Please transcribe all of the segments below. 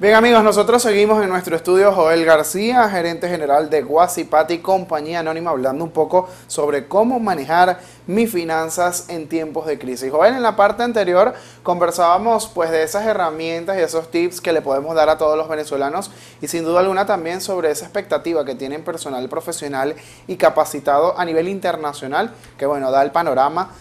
Bien amigos, nosotros seguimos en nuestro estudio Joel García, gerente general de Guasipati Compañía Anónima, hablando un poco sobre cómo manejar mis finanzas en tiempos de crisis. Joel, en la parte anterior conversábamos pues de esas herramientas y esos tips que le podemos dar a todos los venezolanos y sin duda alguna también sobre esa expectativa que tienen personal profesional y capacitado a nivel internacional, que bueno, da el panorama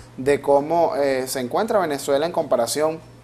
de cómo eh, se encuentra Venezuela en comparación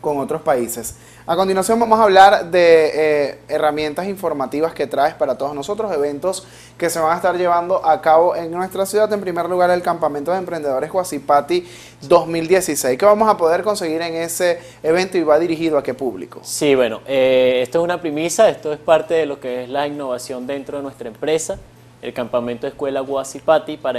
con otros países. A continuación vamos a hablar de eh, herramientas informativas que traes para todos nosotros, eventos que se van a estar llevando a cabo en nuestra ciudad. En primer lugar, el Campamento de Emprendedores Guasipati 2016. ¿Qué vamos a poder conseguir en ese evento y va dirigido a qué público? Sí, bueno, eh, esto es una premisa, esto es parte de lo que es la innovación dentro de nuestra empresa, el Campamento Escuela Guasipati para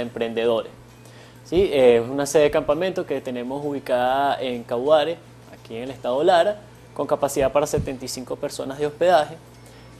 Emprendedores. ¿Sí? Eh, es una sede de campamento que tenemos ubicada en Caudare, aquí en el estado Lara con capacidad para 75 personas de hospedaje.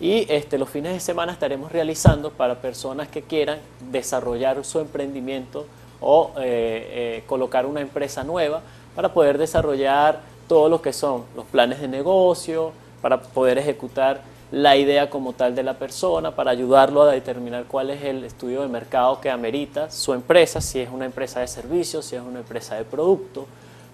Y este, los fines de semana estaremos realizando para personas que quieran desarrollar su emprendimiento o eh, eh, colocar una empresa nueva para poder desarrollar todo lo que son los planes de negocio, para poder ejecutar la idea como tal de la persona, para ayudarlo a determinar cuál es el estudio de mercado que amerita su empresa, si es una empresa de servicios, si es una empresa de producto,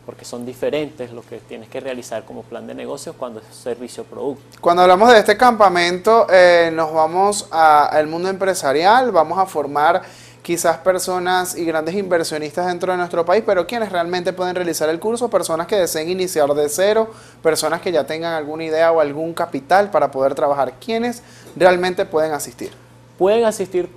porque son diferentes lo que tienes que realizar como plan de negocios cuando es servicio o producto. Cuando hablamos de este campamento, eh, nos vamos al mundo empresarial, vamos a formar quizás personas y grandes inversionistas dentro de nuestro país, pero quienes realmente pueden realizar el curso, personas que deseen iniciar de cero, personas que ya tengan alguna idea o algún capital para poder trabajar, ¿quiénes realmente pueden asistir? Pueden asistir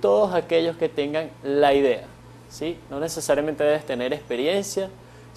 todos aquellos que tengan la idea, ¿sí? No necesariamente debes tener experiencia,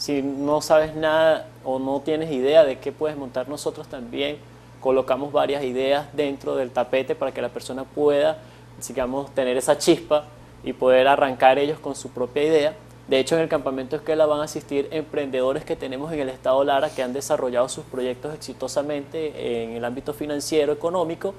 si no sabes nada o no tienes idea de qué puedes montar, nosotros también colocamos varias ideas dentro del tapete para que la persona pueda, digamos, tener esa chispa y poder arrancar ellos con su propia idea. De hecho, en el campamento Esquela van a asistir emprendedores que tenemos en el estado Lara que han desarrollado sus proyectos exitosamente en el ámbito financiero, económico,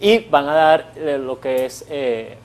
y van a dar eh, lo que es eh,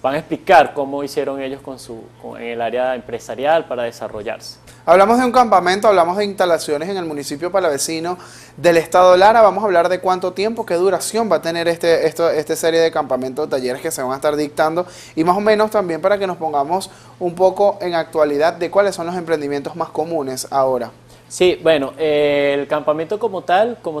van a explicar cómo hicieron ellos con su, en el área empresarial para desarrollarse. Hablamos de un campamento, hablamos de instalaciones en el municipio palavecino del estado Lara. Vamos a hablar de cuánto tiempo, qué duración va a tener este, esto, esta serie de campamentos, talleres que se van a estar dictando y más o menos también para que nos pongamos un poco en actualidad de cuáles son los emprendimientos más comunes ahora. Sí, bueno, eh, el campamento como tal, como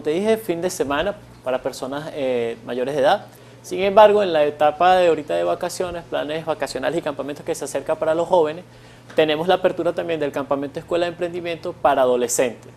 te dije, fin de semana para personas eh, mayores de edad. Sin embargo, en la etapa de ahorita de vacaciones, planes vacacionales y campamentos que se acerca para los jóvenes, tenemos la apertura también del campamento Escuela de Emprendimiento para adolescentes,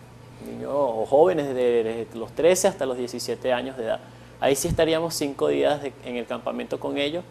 niños o jóvenes desde los 13 hasta los 17 años de edad. Ahí sí estaríamos cinco días en el campamento con ellos,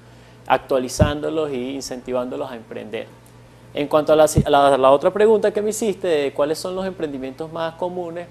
actualizándolos y incentivándolos a emprender. En cuanto a la, la otra pregunta que me hiciste de cuáles son los emprendimientos más comunes,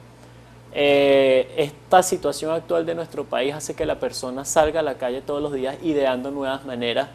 eh, esta situación actual de nuestro país hace que la persona salga a la calle todos los días ideando nuevas maneras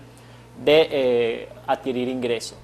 de eh, adquirir ingresos.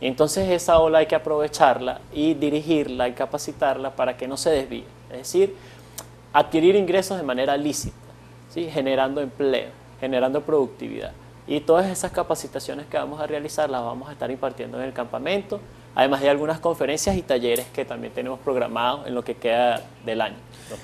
Entonces esa ola hay que aprovecharla y dirigirla y capacitarla para que no se desvíe. Es decir, adquirir ingresos de manera lícita, ¿sí? generando empleo, generando productividad. Y todas esas capacitaciones que vamos a realizar las vamos a estar impartiendo en el campamento además de algunas conferencias y talleres que también tenemos programados en lo que queda del año.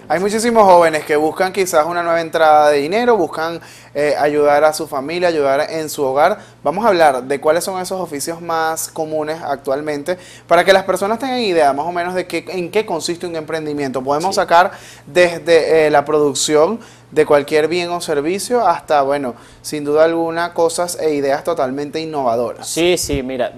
Hay muchísimos jóvenes que buscan quizás una nueva entrada de dinero, buscan eh, ayudar a su familia, ayudar en su hogar. Vamos a hablar de cuáles son esos oficios más comunes actualmente para que las personas tengan idea más o menos de qué, en qué consiste un emprendimiento. Podemos sacar desde eh, la producción de cualquier bien o servicio hasta, bueno, sin duda alguna, cosas e ideas totalmente innovadoras. Sí, sí, mira,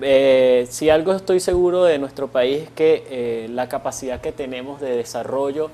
eh, si algo estoy seguro de nuestro país es que eh, la capacidad que tenemos de desarrollo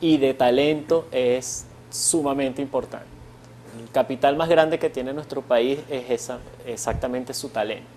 y de talento es sumamente importante. El capital más grande que tiene nuestro país es esa, exactamente su talento.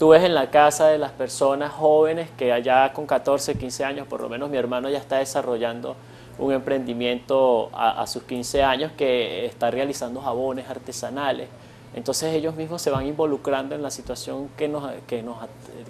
Tú ves en la casa de las personas jóvenes que allá con 14, 15 años, por lo menos mi hermano ya está desarrollando un emprendimiento a, sus 15 años que está realizando jabones artesanales. Entonces ellos mismos se van involucrando en la situación que nos, que nos,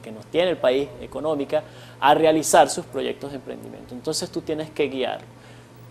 que nos tiene el país económica a realizar sus proyectos de emprendimiento. Entonces tú tienes que guiar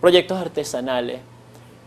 proyectos artesanales,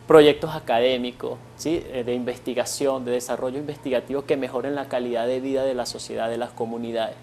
proyectos académicos, ¿sí? Eh, de investigación, de desarrollo investigativo que mejoren la calidad de vida de la sociedad, de las comunidades.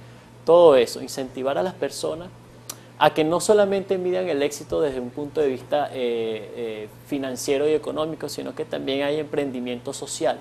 Todo eso, incentivar a las personas a que no solamente midan el éxito desde un punto de vista eh, eh, financiero y económico, sino que también hay emprendimiento social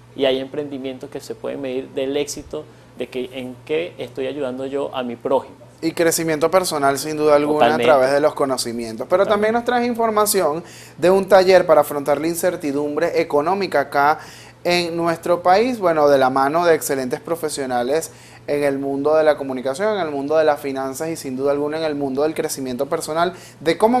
y hay emprendimientos que se pueden medir del éxito de que en qué estoy ayudando yo a mi prójimo. Y crecimiento personal sin duda alguna a través de los conocimientos. Pero también nos trae información de un taller para afrontar la incertidumbre económica acá en nuestro país, bueno, de la mano de excelentes profesionales en el mundo de la comunicación, en el mundo de las finanzas y sin duda alguna en el mundo del crecimiento personal, de cómo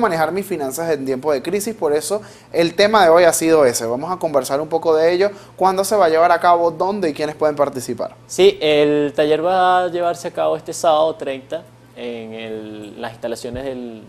manejar mis finanzas en tiempo de crisis. Por eso el tema de hoy ha sido ese. Vamos a conversar un poco de ello, cuándo se va a llevar a cabo, dónde y quiénes pueden participar. Sí, el taller va a llevarse a cabo este sábado 30 en las instalaciones del,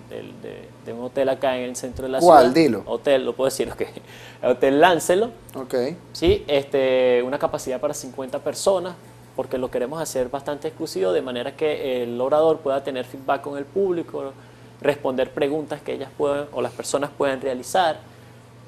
de, un hotel acá en el centro de la ciudad. ¿Cuál? Dilo. Hotel, lo puedo decir, ok. Hotel Láncelo. Ok. Sí, este, una capacidad para 50 personas porque lo queremos hacer bastante exclusivo de manera que el orador pueda tener feedback con el público, responder preguntas que ellas puedan o las personas puedan realizar.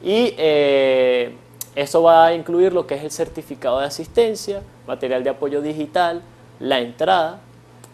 Y eh, eso va a incluir lo que es el certificado de asistencia, material de apoyo digital, la entrada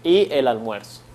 y el almuerzo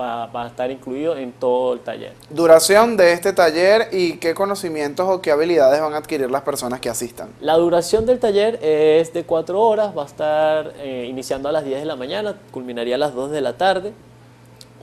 va, a estar incluido en todo el taller. Duración de este taller y qué conocimientos o qué habilidades van a adquirir las personas que asistan. La duración del taller es de cuatro horas, va a estar eh, iniciando a las 10 de la mañana, culminaría a las 2 de la tarde,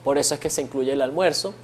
por eso es que se incluye el almuerzo.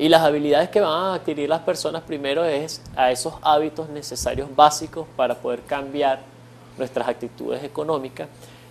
Y las habilidades que van a adquirir las personas primero es a esos hábitos necesarios básicos para poder cambiar nuestras actitudes económicas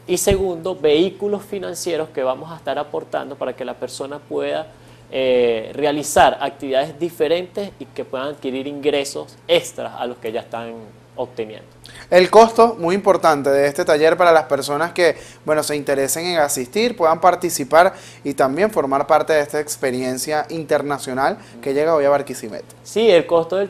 y segundo, vehículos financieros que vamos a estar aportando para que la persona pueda eh, realizar actividades diferentes y que puedan adquirir ingresos extras a los que ya están obteniendo. El costo, muy importante, de este taller para las personas que, bueno, se interesen en asistir, puedan participar y también formar parte de esta experiencia internacional que llega hoy a Barquisimeto. Sí, el costo del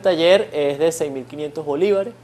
taller es de 6.500 bolívares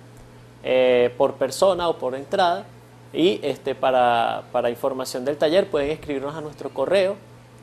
eh, por persona o por entrada y este, para, información del taller pueden escribirnos a nuestro correo,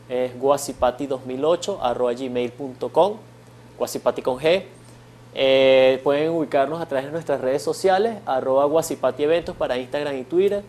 es guasipati2008 gmail.com, guasipati con G. Eh, pueden ubicarnos a través de nuestras redes sociales, arroba guasipati eventos para Instagram y Twitter.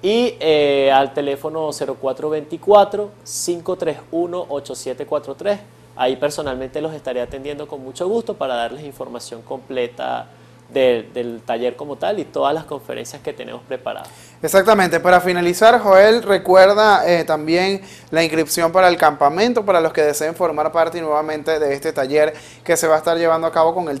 Y eh, al teléfono 0424-531-8743. Ahí personalmente los estaré atendiendo con mucho gusto para darles información completa del taller como tal y todas las conferencias que tenemos preparadas. Exactamente. Para finalizar, Joel, recuerda eh, también la inscripción para el campamento para los que deseen formar parte nuevamente de este taller que se va a estar llevando a cabo con el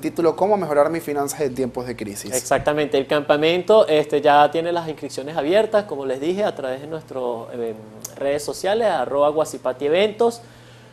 título Cómo mejorar mis finanzas en tiempos de crisis. Exactamente. El campamento este, ya tiene las inscripciones abiertas, como les dije, a través de nuestras eh, redes sociales, arroba guasipati eventos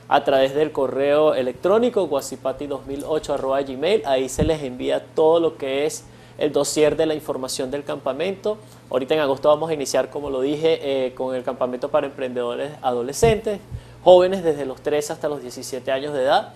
a través del correo electrónico guasipati2008 gmail. Ahí se les envía todo lo que es el dossier de la información del campamento. Ahorita en agosto vamos a iniciar, como lo dije, eh, con el campamento para emprendedores adolescentes, jóvenes desde los 3 hasta los 17 años de edad.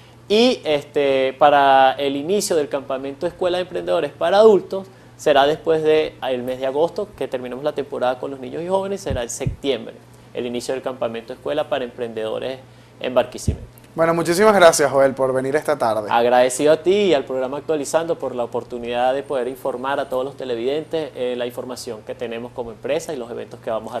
Y este, para el inicio del campamento Escuela de Emprendedores para adultos será después del mes de agosto, que terminamos la temporada con los niños y jóvenes, será en septiembre, el inicio del campamento Escuela para Emprendedores en Barquisimeto. Bueno, muchísimas gracias Joel por venir esta tarde. Agradecido a ti y al programa Actualizando por la oportunidad de poder informar a todos los televidentes eh, la información que tenemos como empresa y los eventos que vamos a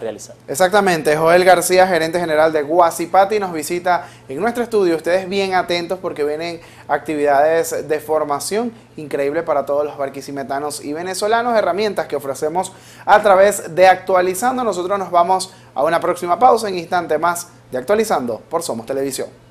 realizar. Exactamente, Joel García, gerente general de Guasipati, nos visita en nuestro estudio. Ustedes bien atentos porque vienen actividades de formación increíble para todos los barquisimetanos y venezolanos, herramientas que ofrecemos a través de Actualizando. Nosotros nos vamos a una próxima pausa en instante más de Actualizando por Somos Televisión.